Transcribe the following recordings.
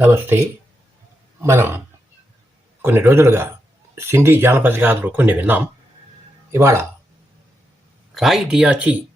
నమస్తే. మనం కొన్ని రోజులుగా సింధీ జానపద గాథలు కొన్ని విన్నాం. ఇవాళ రాయి దియాచి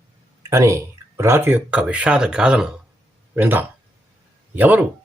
అనే రాజు యొక్క విషాద గాథను విందాం. ఎవరు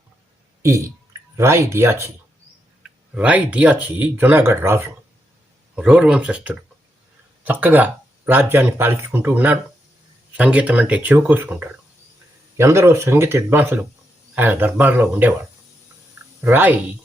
ఈ రాయి దియాచి రాయి దియాచి జునాగఢ్ రాజు రోరు వంశస్థుడు. చక్కగా రాజ్యాన్ని పాలించుకుంటూ ఉన్నాడు. సంగీతం అంటే చెవి కోసుకుంటాడు ఎందరో సంగీత విద్వాంసులు ఆయన దర్బార్లో ఉండేవాడు రాయి.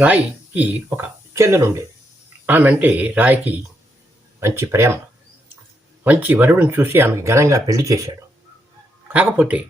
రాయికి ఒక చెల్లెలు ఉండేది ఆమె అంటే రాయికి మంచి ప్రేమ. మంచి వరుడిని చూసి ఆమెకి ఘనంగా పెళ్ళి చేశాడు. కాకపోతే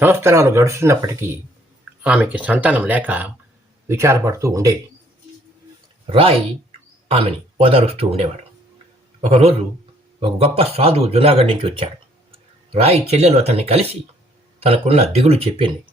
సంవత్సరాలు గడుస్తున్నప్పటికీ ఆమెకి సంతానం లేక విచారపడుతూ ఉండేది. రాయ్ ఆమెని ఓదారుస్తూ ఉండేవాడు. ఒకరోజు ఒక గొప్ప సాధువు జునాగఢ్ నుంచి వచ్చాడు. రాయి చెల్లెలు అతన్ని కలిసి తనకున్న దిగులు చెప్పింది.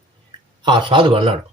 ఆ సాధువు అన్నాడు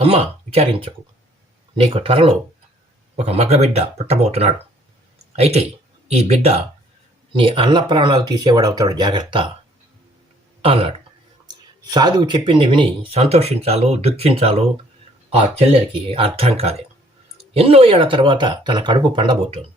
అమ్మ విచారించకు. నీకు త్వరలో ఒక మగబిడ్డ పుట్టబోతున్నాడు. అయితే ఈ బిడ్డ నీ అన్న ప్రాణాలు తీసేవాడవుతాడు జాగ్రత్త అన్నాడు. సాధువు చెప్పింది విని సంతోషించాలో దుఃఖించాలో ఆ చెల్లెలకి అర్థం కాలేదు ఎన్నో ఏళ్ళ తర్వాత తన కడుపు పండబోతోంది.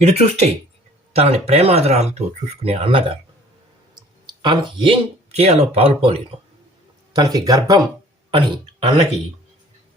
ఇటు చూస్తే తనని ప్రేమాదరాలతో చూసుకునే అన్నగారు. ఆమెకి ఏం చేయాలో పాల్పోలేను తనకి గర్భం అని అన్నకి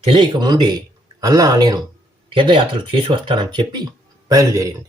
తెలియకముందే అన్న నేను తీర్థయాత్రలు చేసి వస్తానని చెప్పి బయలుదేరింది.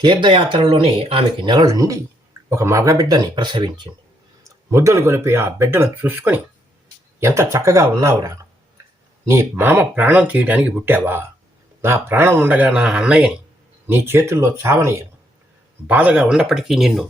తీర్థయాత్రలోనే ఆమెకి నెలల నుండి ఒక మగబిడ్డని ప్రసవించింది. ముద్దలు గొలిపి ఆ బిడ్డను చూసుకొని ఎంత చక్కగా ఉన్నావురా. నీ మామ ప్రాణం తీయడానికి పుట్టావా? నా ప్రాణం ఉండగా నా అన్నయ్యని నీ చేతుల్లో చావనీయను. బాధగా ఉన్నప్పటికీ నిన్ను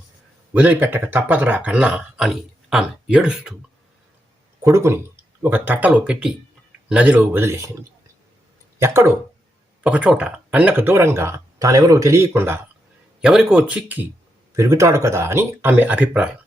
వదిలిపెట్టక తప్పదురా కన్నా అని ఆమె ఏడుస్తూ కొడుకుని ఒక తట్టలో పెట్టి నదిలో వదిలేసింది. ఎక్కడో ఒకచోట అన్నకు దూరంగా తానెవరో తెలియకుండా ఎవరికో చిక్కి పెరుగుతాడు కదా అని ఆమె అభిప్రాయం.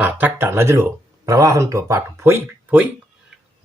ఆ తట్ట నదిలో ప్రవాహంతో పాటు పోయి పోయి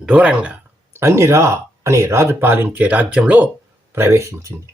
దూరంగా అన్ని రా అనే రాజు పాలించే రాజ్యంలో ప్రవేశించింది.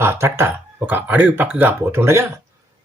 ఆ తట్ట ఒక అడవి పక్కగా పోతుండగా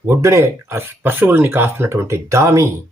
ఒడ్డునే పశువుల్ని కాస్తున్నటువంటి దామి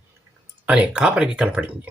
అనే కాపరికి కనపడింది.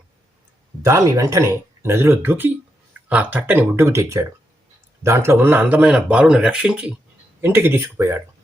దామి వెంటనే నదిలో దూకి ఆ తట్టని ఒడ్డుకు తెచ్చాడు. దాంట్లో ఉన్న అందమైన బాలుని రక్షించి ఇంటికి తీసుకుపోయాడు.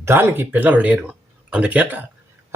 దామికి పిల్లలు లేరు. అందుచేత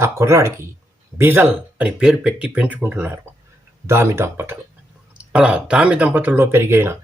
ఆ కుర్రాడికి బీజల్ అని పేరు పెట్టి పెంచుకుంటున్నారు దామి దంపతులు. అలా దామి దంపతుల్లో పెరిగైన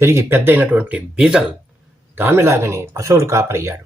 పెరిగి పెద్దయినటువంటి బీజల్ దామిలాగానే పశువులు కాపరయ్యాడు.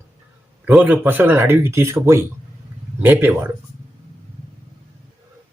రోజు పశువులను అడవికి తీసుకుపోయి మేపేవాడు.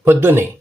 పొద్దున్నే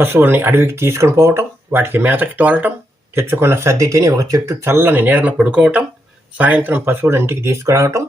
పశువుల్ని అడవికి తీసుకుని పోవటం వాటికి మేతకి తోలటం తెచ్చుకున్న సర్ది తిని ఒక చెట్టు చల్లని నీడన పడుకోవటం సాయంత్రం పశువుల ఇంటికి తీసుకురావటం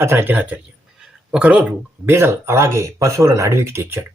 అతని దినచర్య. ఒకరోజు బీజల్ అలాగే పశువులను అడవికి తెచ్చాడు.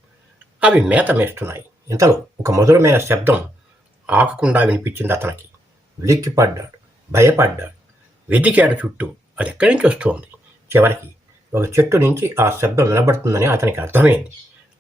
అవి మేత మేస్తున్నాయి. ఇంతలో ఒక మధురమైన శబ్దం ఆకకుండా వినిపించింది అతనికి. ఉలిక్కిపడ్డాడు భయపడ్డాడు. వెతికాడు చుట్టూ. అది ఎక్కడి నుంచి వస్తోంది? చివరికి ఒక చెట్టు నుంచి ఆ శబ్దం వినబడుతుందని అతనికి అర్థమైంది.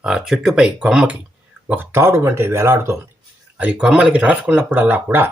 ఆ చెట్టుపై కొమ్మకి ఒక తాడు వంటి వేలాడుతోంది. అది కొమ్మలకి రాసుకున్నప్పుడల్లా కూడా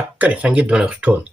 చక్కని సంగీతం వస్తోంది.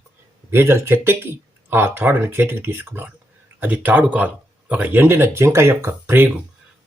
బీజలు చెట్టెక్కి ఆ తాడును చేతికి తీసుకున్నాడు. అది తాడు కాదు ఒక ఎండిన జింక యొక్క ప్రేగు.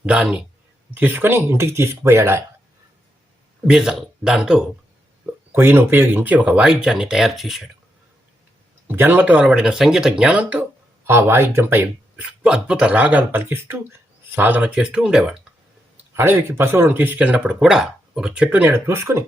దాన్ని తీసుకొని ఇంటికి తీసుకుపోయాడు ఆయన. బీజల్? దాంతో కొయ్యను ఉపయోగించి ఒక వాయిద్యాన్ని తయారు చేశాడు. జన్మతో అలవడిన సంగీత జ్ఞానంతో ఆ వాయిద్యంపై అద్భుత రాగాలు పలికిస్తూ సాధన చేస్తూ ఉండేవాడు. అడవికి పశువులను తీసుకెళ్ళినప్పుడు కూడా ఒక చెట్టు నీడ చూసుకుని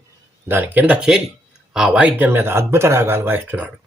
దాని కింద చేరి ఆ వాయిద్యం మీద అద్భుత రాగాలు వాయిస్తున్నాడు.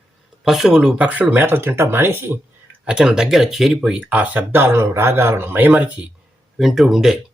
పశువులు పక్షులు మేతలు తింటాం మానేసి అతని దగ్గర చేరిపోయి ఆ శబ్దాలను రాగాలను మైమరిచి వింటూ ఉండేది.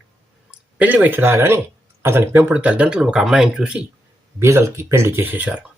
పెళ్ళి వయసు రాగానే అతని పెంపుడు తల్లిదండ్రులు ఒక అమ్మాయిని చూసి బీదలకి పెళ్ళి చేసేశారు.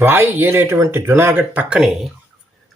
రాయి ఏలేటువంటి జునాగఢ్ పక్కనే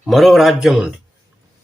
మరో రాజ్యం ఉంది.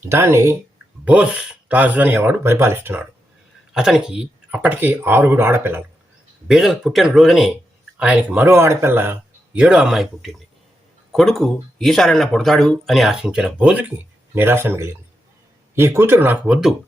దాన్ని బోస్ రాజు అనేవాడు పరిపాలిస్తున్నాడు. అతనికి అప్పటికి ఆరుగురు ఆడపిల్లలు. బీదల్ పుట్టిన రోజునే ఆయనకి మరో ఆడపిల్ల ఏడో అమ్మాయి పుట్టింది. కొడుకు ఈసారైనా పుడతాడు అని ఆశించిన బోజుకి నిరాశ మిగిలింది. ఈ కూతురు నాకు వద్దు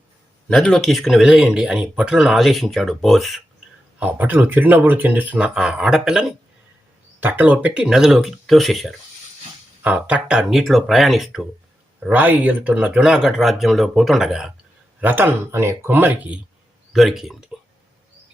నదిలో తీసుకుని వదిలేయండి అని భటులను ఆదేశించాడు బోస్ ఆ భటులు చిరునవ్వులు చెందిస్తున్న ఆ ఆడపిల్లని తట్టలో పెట్టి నదిలోకి తోసేశారు. ఆ తట్ట నీటిలో ప్రయాణిస్తూ రాయి ఎలుతున్న జునాగఢ్ రాజ్యంలో పోతుండగా రతన్ అనే కుమ్మరికి దొరికింది.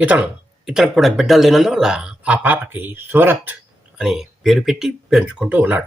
ఇతను ఇతనికి కూడా బిడ్డలు లేనందువల్ల ఆ పాపకి సూరత్ అనే పేరు పెట్టి పెంచుకుంటూ ఉన్నాడు.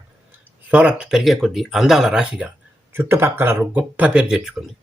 సూరత్ పెరిగే కొద్దీ అందాల రాశిగా చుట్టుపక్కల గొప్ప పేరు తెచ్చుకుంది.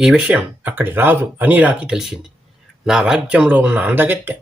ఈ విషయం అక్కడి రాజు అనీరాకి తెలిసింది. నా రాజ్యంలో ఉన్న అందగత్తె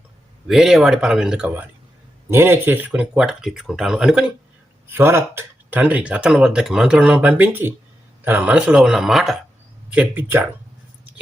వేరే వాడి పరం ఎందుకు అవ్వాలి నేనే చేసుకుని కోటకు తెచ్చుకుంటాను అనుకుని సోరత్ తండ్రి రతన్ వద్దకి మంత్రులను పంపించి తన మనసులో ఉన్న మాట చెప్పించాడు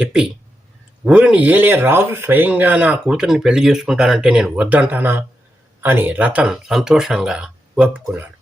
చెప్పి ఊరిని ఏలే రాజు స్వయంగా నా కూతుర్ని పెళ్ళి చేసుకుంటానంటే నేను వద్దంటానా? అని రతన్ సంతోషంగా ఒప్పుకున్నాడు.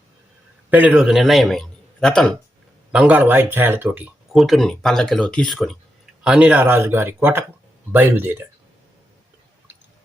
పెళ్ళి రోజు నిర్ణయమైంది. రతన్ బంగారు వాయిద్యాలతోటి కూతుర్ని పల్లకిలో తీసుకొని అనిరా రాజు గారి కోటకు బయలుదేరాడు.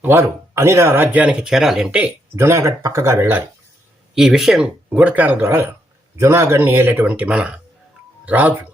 వారు అనిరా రాజ్యానికి చేరాలంటే జునాగఢ్ పక్కగా వెళ్ళాలి. ఈ విషయం గూఢచారుల ద్వారా జునాగఢ్ని ఏలేటువంటి మన రాజు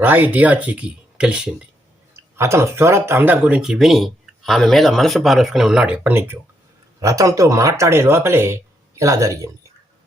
రాయ్ దియాచికి తెలిసింది. అతను సూరత్ అందం గురించి విని ఆమె మీద మనసు పారేసుకుని ఉన్నాడు ఎప్పటి నుంచో. రతంతో మాట్లాడే లోపలే ఇలా జరిగింది.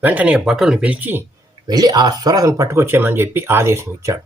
వెంటనే భటులను పిలిచి వెళ్ళి ఆ స్వరతను పట్టుకొచ్చేయమని చెప్పి ఆదేశం ఇచ్చాడు.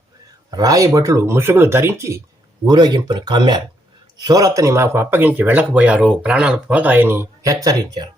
రాయి భటులు ముసుగులు ధరించి ఊరేగింపును కమ్మారు. సూరత్ని మాకు అప్పగించి వెళ్ళకపోయారు. ప్రాణాలు పోతాయని హెచ్చరించారు.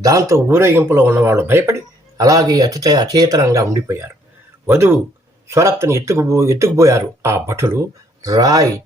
దాంతో ఊరేగింపులో ఉన్నవాళ్ళు భయపడి అలాగే అతిచ అచేతనంగా ఉండిపోయారు. వధువు స్వరత్ని ఎత్తుకుపో ఎత్తుకుపోయారు. ఆ భటులు రాయ్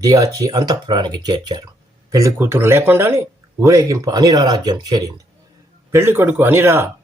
దియాచి అంతఃపురానికి చేర్చారు. పెళ్ళి కూతురు లేకుండానే ఊరేగింపు అనిరా రాజ్యం చేరింది. పెళ్ళి కొడుకు అనిరా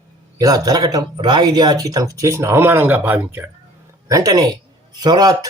ఇలా జరగటం రాయి దియాచి తనకు చేసిన అవమానంగా భావించాడు. వెంటనే స్వరాత్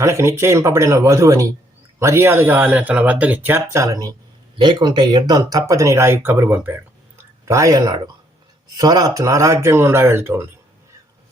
తనకు నిశ్చయింపబడిన వధువని మర్యాదగా ఆమెను తన వద్దకి చేర్చాలని లేకుంటే యుద్ధం తప్పదని రాయి కబురు పంపాడు. రాయి అన్నాడు స్వరాత్ నా రాజ్యం గుండా వెళ్తోంది.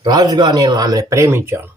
రాజుగా నేను ఆమెను ప్రేమించాను.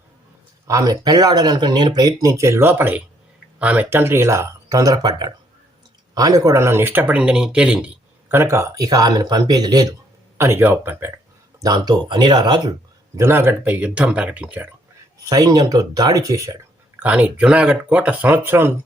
ఆమె పెళ్ళాడనంటూ నేను ప్రయత్నించే లోపలే ఆమె తండ్రి ఇలా తొందరపడ్డాడు. ఆమె కూడా నన్ను ఇష్టపడిందని తేలింది. కనుక ఇక ఆమెను పంపేది లేదు అని జవాబు పంపాడు. దాంతో అనిరా రాజు జునాగఢ్పై యుద్ధం ప్రకటించాడు. సైన్యంతో దాడి చేశాడు. కానీ జునాగఢ్ కోట సంవత్సరం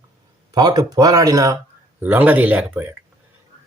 పాటు పోరాడినా లొంగదీ లేకపోయాడు.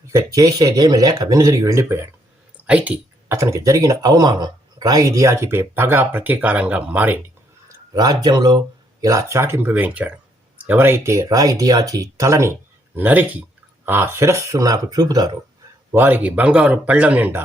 ఇక చేసేదేమి లేక వెనుదిరిగి వెళ్ళిపోయాడు. అయితే అతనికి జరిగిన అవమానం రాయి దియాచిపై పగ ప్రతీకారంగా మారింది. రాజ్యంలో ఇలా చాటింపు వేయించాడు. ఎవరైతే రాయి దియాచి తలని నరికి ఆ శిరస్సు నాకు చూపుతారో వారికి బంగారు పళ్ళం నిండా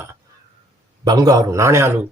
బంగారు నాణ్యాలు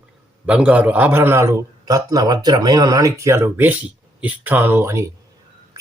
బంగారు ఆభరణాలు రత్న వజ్రమైన నాణిక్యాలు వేసి ఇస్తాను అని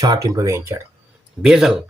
చాటింపు వేయించాడు. బీజల్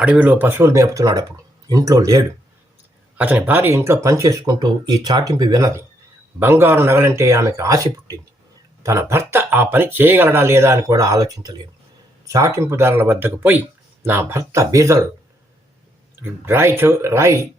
అడవిలో పశువులు మేపుతున్నాడు అప్పుడు. ఇంట్లో లేడు. అతని భార్య ఇంట్లో పనిచేసుకుంటూ ఈ చాటింపు విన్నది. బంగారు నగలంటే ఆమెకు ఆశ పుట్టింది. తన భర్త ఆ పని చేయగలడా లేదా అని కూడా ఆలోచించలేదు. చాటింపుదారుల వద్దకు పోయి నా భర్త బీజల్ రాయి చౌ రాయి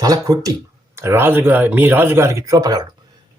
తల కొట్టి రాజుగా మీ రాజుగారికి చూపగలడు.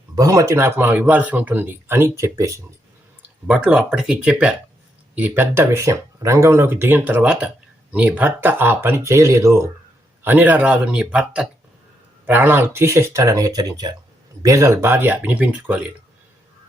బహుమతి నాకు మా ఇవ్వాల్సి ఉంటుంది అని చెప్పేసింది. భట్లు అప్పటికి చెప్పారు ఇది పెద్ద విషయం. రంగంలోకి దిగిన తర్వాత నీ భర్త ఆ పని చేయలేదో. అనిరా రాజు నీ భర్త ప్రాణాలు తీసేస్తాడని హెచ్చరించారు. బేజల్ భార్య వినిపించుకోలేదు.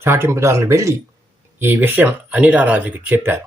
చాటింపుదారులు వెళ్ళి ఈ విషయం అనిరారాజుకి చెప్పారు.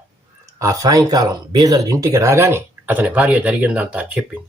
ఆ సాయంకాలం బేజల్ ఇంటికి రాగానే అతని భార్య జరిగిందంతా చెప్పింది.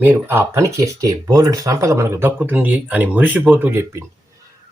మీరు ఆ పని చేస్తే బోలెడు సంపద మనకు దక్కుతుంది అని మురిసిపోతూ చెప్పింది.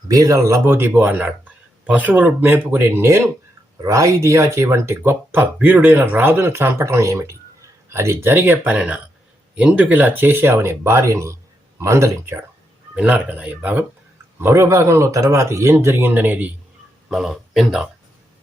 బేదల్ లబోదిబో అన్నాడు. పశువులు మేపుకునే నేను రాయి దియాచి వంటి గొప్ప వీరుడైన రాజును చంపటం ఏమిటి? అది జరిగే పనినా? ఎందుకు ఇలా చేశావని భార్యని మందలించాడు. విన్నారు కదా ఈ భాగం. మరో భాగంలో తర్వాత ఏం జరిగిందనేది మనం విందాం.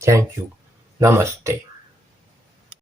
Thank you. నమస్తే.